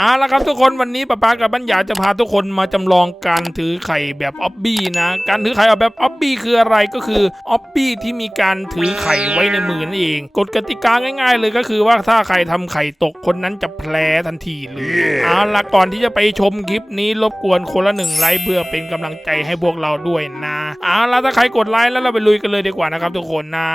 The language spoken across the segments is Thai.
เอาละครับทุกคนวันนี้ป้าป๊ากับบัญญาจะพาทุกคนมาจำลองการถือไข่แบบออบบี้นะ การถือไข่แบบออบบี้คืออะไรก็คือออบบี้ที่มีการถือไข่ไว้ในมือนั่นเองกฎกติกาง่าย ๆ เลยก็คือว่าถ้าใครทำไข่ตกคนนั้นจะแพ้ทันทีเลยเอาละก่อนที่จะไปชมคลิปนี้รบกวนคนละหนึ่งไลค์เพื่อเป็นกำลังใจให้พวกเราด้วยนะเอาละถ้าใครกดไลค์แล้วเราไปลุยกันเลยดีกว่านะครับทุกคนนะ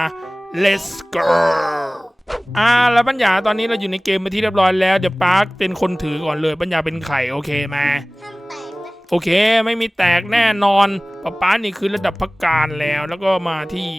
let's go อ่าแล้วปัญญาตอนนี้เราอยู่ในเกมไปนที่เรียบร้อยแล้วเดี๋ยวปาร์คเป็นคนถือก่อนเลยปัญญาเป็นไข่โอเคไหมห้ามแตกนะโอเค ไม่มีแตกแน่นอนป๊าป๊านี่คือระดับพักการแล้วแล้วก็มาที่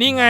นี่ไง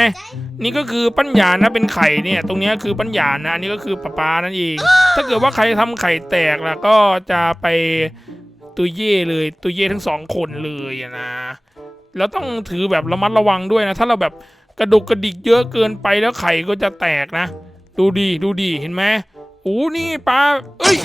นี่ก็คือปัญญานะเป็นไข่เนี่ย ตรงเนี้ยคือปัญญานะอันนี้ก็คือป๊าป๊านั่นเอง ถ้าเกิดว่าใครทำไข่แตกล่ะก็จะไปตัวเย่เลยตัวเย่ทั้งสองคนเลยอะนะแล้วต้องถือแบบระมัดระวังด้วยนะ ถ้าเราแบบ กระดุกกระดิกเยอะเกินไปแล้วไข่ก็จะแตกนะ ดูดีดูดีเห็นไหมโอ้นี่ปลาเอ้ย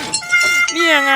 นี่ยังไง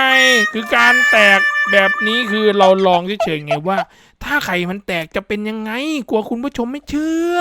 คือการแตกแบบนี้คือเราลองเฉยๆไงว่า ถ้าไข่มันแตกจะเป็นยังไง กลัวคุณผู้ชมไม่เชื่อ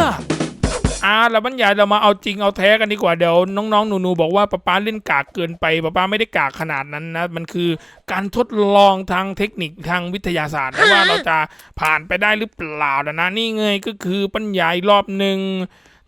อ่าแล้วบรรยายเรามาเอาจริงเอาแท้กันดีกว่าเดี๋ยวน้องๆ หนูๆบอกว่าป้าป้าเล่นกากเกินไปป้าป้าไม่ได้กากขนาดนั้นนะมันคือการทดลองทางเทคนิคทางวิทยาศาสตร์นะว่าเราจะผ่านไปได้หรือเปล่านะนี่ไงก็คือปัญญายรอบหนึ่ง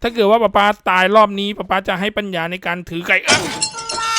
ถ้าเกิดว่าป้าป้าตายรอบนี้ป้าป้าจะให้ปัญญาในการถือไก่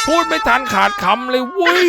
พูดไม่ทันขาดคำเลยเว้ย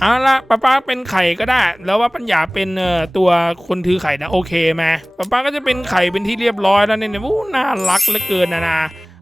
เอาละป้าป้าเป็นไข่ก็ได้ แล้วว่าปัญญาเป็นเอ่อตัวคนถือไข่นะโอเคไหมป้าป้าก็จะเป็นไข่เป็นที่เรียบร้อยแล้วเนี่ยโอ้น่ารักเหลือเกินนะนะ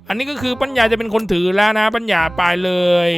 อันนี้ก็คือปัญญาจะเป็นคนถือแล้วนะ ปัญญาไปเลย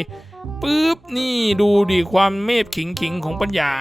ปุ๊บนี่ดูดิความเมฆขิงขิงของปัญญา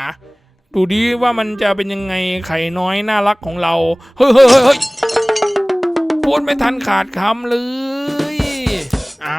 ดูดิว่ามันจะเป็นยังไงไข่น้อยน่ารักของเราเฮ้ยเฮ้ยเฮ้ยพูดไม่ทันขาดคำเลย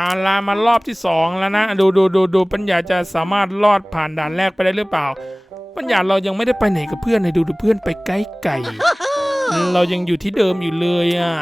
เอาลามารอบที่สองแล้วนะ ดูดูดูดูปัญญาจะสามารถรอดผ่านด่านแรกไปได้หรือเปล่า ปัญญาเรายังไม่ได้ไปไหนกับเพื่อนเลยดูดูเพื่อนไปใกล้ไก่ เรายังอยู่ที่เดิมอยู่เลยอะ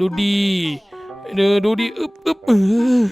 ดูดีดูดูดีอึบอึบเออ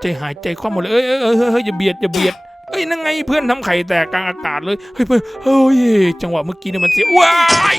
ใจหายใจคว่ำหมดเลยเอ้ยเอ้ยเอ้ยเอ้ยเฮ้ยอย่าเบียดอย่าเบียดเอ้ยนั่งไงเพื่อนทำไข่แตกกลางอากาศเลยเฮ้ยเพื่อนเฮ้ยจังหวะเมื่อกี้เนี่ยมันเสียว้าย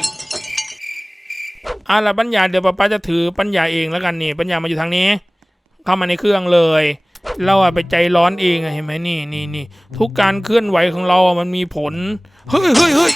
เอาล่ะปัญญาเดี๋ยวป้าป้าจะถือปัญญาเองแล้วกันนี่ปัญญามาอยู่ทางนี้ เข้ามาในเครื่องเลย เราอะไปใจร้อนเองอะเห็นไหมนี่นี่นี่ทุกการเคลื่อนไหวของเราอะมันมีผลเฮ้ยเฮ้ยเฮ้ย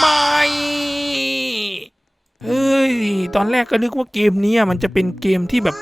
ไม่เฮ้ยตอนแรกก็นึกว่าเกมนี้มันจะเป็นเกมที่แบบ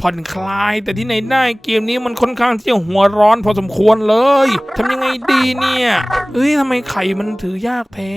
ผ่อนคลาย แต่ที่ไหนได้เกมนี้มันค่อนข้างที่จะหัวร้อนพอสมควรเลยทำยังไงดีเนี่ยเอ้ยทำไมไข่มันถือยากแท้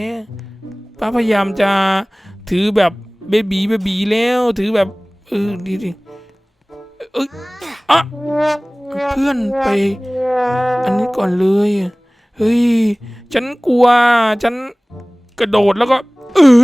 ป้าพยายามจะถือแบบเบบีเบบีแล้วถือแบบเออดีดิ เอ้ยอะเพื่อนไป อันนี้ก่อนเลยเฮ้ยฉันกลัวฉันกระโดดแล้วก็เออ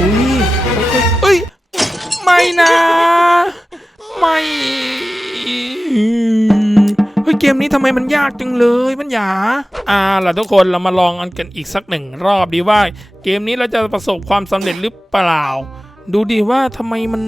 อุ้ยเอ้ยไม่นะไม่เฮ้ยเกมนี้ทำไมมันยากจังเลยมันหยาอ่าล่ะทุกคนเรามาลองอันกันอีกสักหนึ่งรอบดีว่า เกมนี้เราจะประสบความสำเร็จหรือเปล่า ดูดีว่าทำไมมัน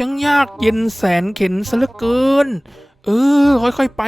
จังยากเย็นแสนเข็นซะเหลือเกิน เออ ค่อยๆไป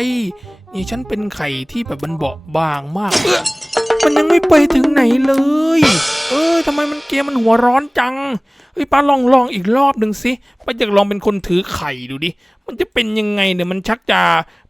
นี่ฉันเป็นไข่ที่แบบมันเบาบางมาก มันยังไม่ไปถึงไหนเลย เออทำไมมันเกมมันหัวร้อนจัง เฮ้ยป้าลองลองอีกรอบหนึ่งสิป้าอยากลองเป็นคนถือไข่ดูดิ มันจะเป็นยังไงเนี่ยมันชักจะ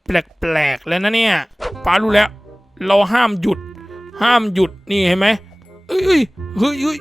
แปลกๆแล้วนะเนี่ยป้ารู้แล้ว เราห้ามหยุด ห้ามหยุดนี่เห็นไหมเอ้ยเอ้ยเฮ้ยเฮ้ย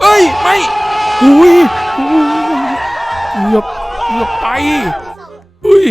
เอ้ยไม่หุย หยเกือบเกือบไปอุ้ย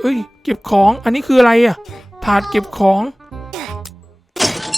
เอ้ย เก็บของอันนี้คืออะไรอะ ถาดเก็บของ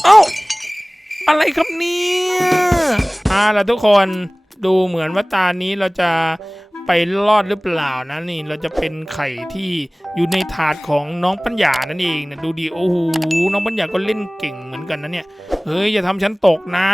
เอ้า อะไรครับเนี่ยอ่าล่ะทุกคนดูเหมือนว่าตานี้เราจะไปรอดหรือเปล่านะนี่เราจะเป็นไข่ที่อยู่ในถาดของน้องปัญญานั่นเองนะดูดีโอ้โหน้องปัญญาก็เล่นเก่งเหมือนกันนะเนี่ยเฮ้ยอย่าทำฉันตกนะ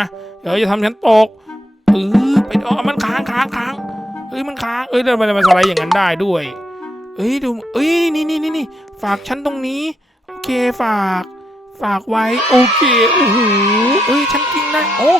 เฮ้ยอย่าทำฉันตกเออไปอ๋อมันค้างค้างค้าง เอ้ยมันค้างเอ้ยทำไมมันสไลด์อย่างนั้นได้ด้วยเอ้ยดูเอ้ยนี่นี่นี่นี่ฝากฉันตรงนี้ โอเคฝาก ฝากไว้ โอเคโอ้โหเอ้ยฉันกิ้งได้โอ้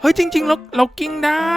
เฮ้ยจริงๆเราเรากิ้งได้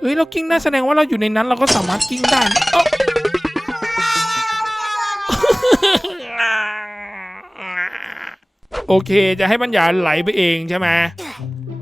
เฮ้ยเรากิ้งได้แสดงว่าเราอยู่ในนั้นเราก็สามารถกิ้งได้เอ้าโอเค จะให้ปัญญาไหลไปเองใช่ไหม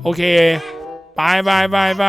โอเค ไปไปไปไป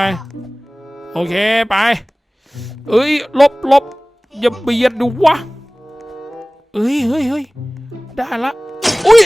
โอเคไป เอ้ยลบลบอย่าเบียดดูวะเอ้ยเฮ้ยเฮ้ยได้ละ อุ้ย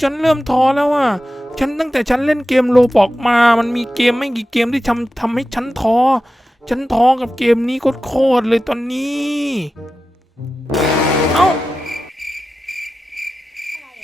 ฉันเริ่มท้อแล้วอะ ฉันตั้งแต่ฉันเล่นเกมโลบอกมา มันมีเกมไม่กี่เกมที่ทำทำให้ฉันท้อ ฉันท้อกับเกมนี้โคตรเลยตอนนี้ เอ้า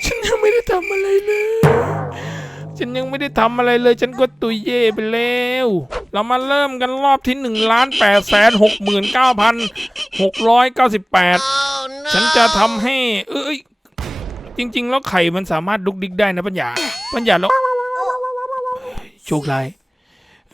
ฉันยังไม่ได้ทำอะไรเลย ฉันยังไม่ได้ทำอะไรเลยฉันก็ตุยเย่ไปแล้ว เรามาเริ่มกันรอบที่หนึ่งล้านแปดแสนหกหมื่นเก้าพันหกร้อยเก้าสิบแปดฉันจะทำให้ เอ้ยจริง ๆ แล้วไข่มันสามารถดุกดิกได้นะปัญญา ปัญญาแล้วโชคร้าย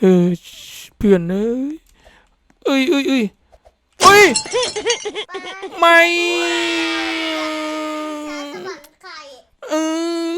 เออเพื่อนเอ้ยเอ้ยเอ้ยเอ้ยเอ้ยไม่สวรรค์ไข่เออ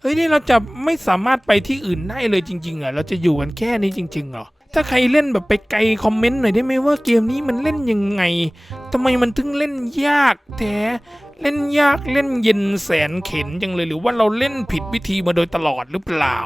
เฮ้ยนี่เราจะไม่สามารถไปที่อื่นได้เลยจริงๆเหรอเราจะอยู่กันแค่นี้จริงๆเหรอถ้าใครเล่นแบบไปไกลคอมเมนต์หน่อยได้ไหมว่าเกมนี้มันเล่นยังไงทำไมมันถึงเล่นยากแท้เล่นยากเล่นเย็นแสนเข็นจังเลยหรือว่าเราเล่นผิดวิธีมาโดยตลอดหรือเปล่า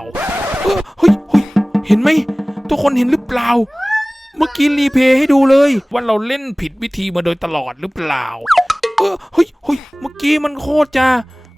เออเฮ้ยเฮ้ยเห็นไหมทุกคนเห็นหรือเปล่า เมื่อกี้รีเพย์ให้ดูเลย ว่าเราเล่นผิดวิธีมาโดยตลอดหรือเปล่าเออเฮ้ยเฮ้ยเมื่อกี้มันโคตรจะ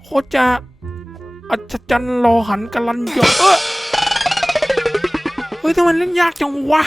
โคตรจะ อัศจรรย์รอหันกะลันยอเออเฮ้ยทำไมเล่นยากจังวะ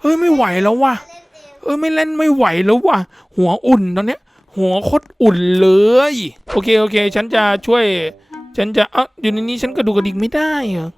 เฮ้ยไม่ไหวแล้ววะเล่นเออไม่เล่นไม่ไหวแล้ววะหัวอุ่นตอนเนี้ย หัวโคตรอุ่นเลย โอเคโอเค ฉันจะช่วย ฉันจะอะอยู่ในนี้ฉันกระดูกกระดิกไม่ได้เหรอ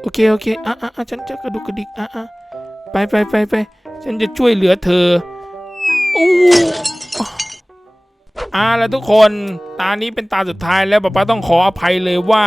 โอเคโอเคอะอะอะฉันจะกระดูกกระดิกอะอะไปไปไปไปฉันจะช่วยเหลือเธออู้ อ่าแล้วทุกคนตานี้เป็นตาสุดท้ายแล้วป๊าป๊าต้องขออภัยเลยว่า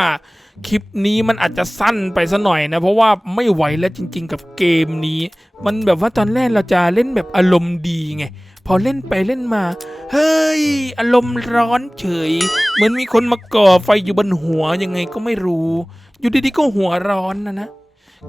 คลิปนี้มันอาจจะสั้นไปซะหน่อยนะ เพราะว่าไม่ไหวแล้วจริง ๆ กับเกมนี้ มันแบบว่าตอนแรกเราจะเล่นแบบอารมณ์ดีไงพอเล่นไปเล่นมา เฮ้ย อารมณ์ร้อนเฉย เหมือนมีคนมาก่อไฟอยู่บนหัวยังไงก็ไม่รู้ อยู่ดีๆก็หัวร้อนนะนะ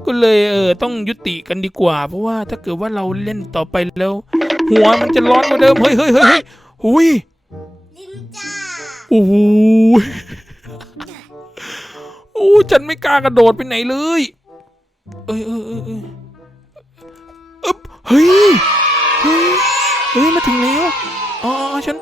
ก็เลยเออต้องยุติกันดีกว่า เพราะว่าถ้าเกิดว่าเราเล่นต่อไปแล้ว หัวมันจะร้อนกว่าเดิมเฮ้ยเฮ้ยเฮ้ยเฮ้ยหุย ลินจ้าโอ้โหโอ้ฉันไม่กล้ากระโดดไปไหนเลย เอ้ยเอ้ยเอ้ยเอ้ยอึ๊บเฮ้ยเฮ้ยเฮ้ยมาถึงแล้วอ๋ออ๋อฉัน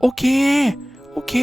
โอเค โอเค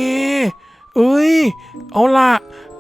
เอ้ย เอาล่ะ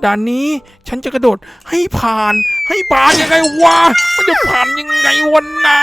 ด่านนี้ฉันจะกระโดดให้ผ่าน ให้ผ่านยังไงวะ มันจะผ่านยังไงวันน่ะ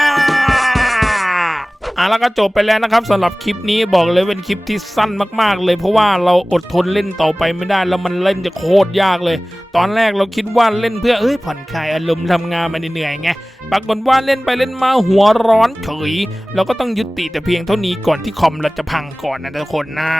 อะแล้วก็จบไปแล้วนะครับสำหรับคลิปนี้บอกเลยเป็นคลิปที่สั้นมากๆ เลยเพราะว่าเราอดทนเล่นต่อไปไม่ได้แล้วมันเล่นจะโคตรยากเลย ตอนแรกเราคิดว่าเล่นเพื่อเอ้ยผ่อนคลายอารมณ์ทำงานมาเหนื่อยๆไงปรากฏว่าเล่นไปเล่นมาหัวร้อนเฉยเราก็ต้องยุติแต่เพียงเท่านี้ก่อนที่คอมเราจะพังก่อนนะทุกคนนะ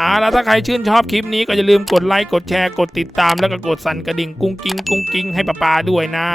อ่าแล้วถ้าใครชื่นชอบคลิปนี้ก็อย่าลืมกดไลค์กดแชร์กดติดตามแล้วก็กดสั่นกระดิ่งกุ้งกิ้งกุ้งกิ้งให้ป้าปาด้วยนะ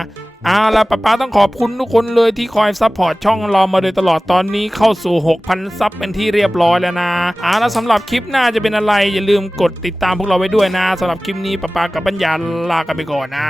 เอาละป้าปาต้องขอบคุณทุกคนเลยที่คอยซัพพอร์ตช่องเรามาโดยตลอดตอนนี้เข้าสู่ 6,000 ซับเป็นที่เรียบร้อยแล้วนะเอาละสำหรับคลิปหน้าจะเป็นอะไร อย่าลืมกดติดตามพวกเราไว้ด้วยนะสำหรับคลิปนี้ป้าปากับปัญญาลากันไปก่อนนะ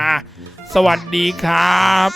สวัสดีครับ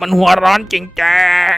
มันหัวร้อนจริงแจง